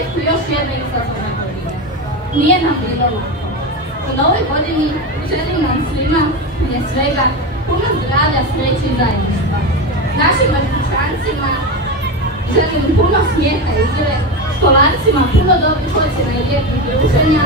početku još jedne izazovne godine. Nije nam bilo lako. U novoj godini želim nam svima, prije svega, puno zdravlja, sreće i zajedništva. Našim vrtićancima želim puno smijeha i igre, školancima puno dobrih ocjena i lijepih druženja,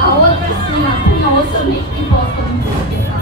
a odraslima puno osobnih i poslovnih uspjeha.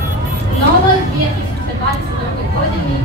Novoj 2020. godini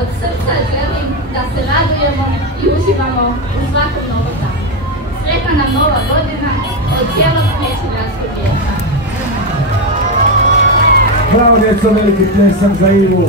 od srca želim da se radujemo i uživamo u svakom novom danu. Bravo djeco, veliki pljesak za Ivu.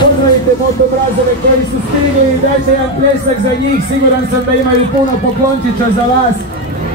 Pozdravite motobrazove koji su stigli i dajte jedan pljesak za njih. Siguran sam da imaju puno poklončića za vas.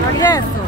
A gdje?